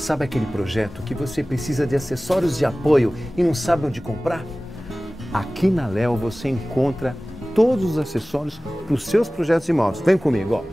Sabe aquele projeto que você precisa de acessórios de apoio e não sabe onde comprar? Aqui na Léo você encontra todos os acessórios para os seus projetos de imóveis. Vem comigo, ó.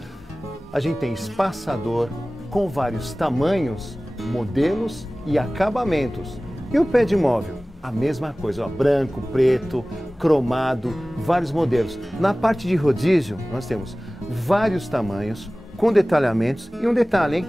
A gente tem espaçador com vários tamanhos, modelos e acabamentos. E o pé de móvel? A mesma coisa, ó, branco, preto, cromado, vários modelos. Na parte de rodízio, nós temos vários tamanhos, com detalhamentos e um detalhe, hein?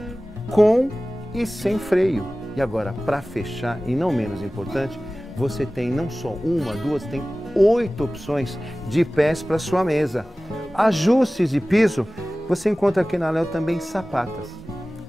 Com e sem freio. E agora, para fechar, e não menos importante, você tem não só uma, duas, tem oito opções de pés para sua mesa. Ajustes de piso, você encontra aqui na Léo também sapatas.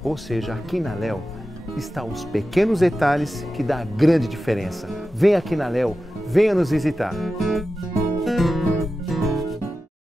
Ou seja, aqui na Léo está os pequenos detalhes que dá a grande diferença. Vem aqui na Léo, venha nos visitar.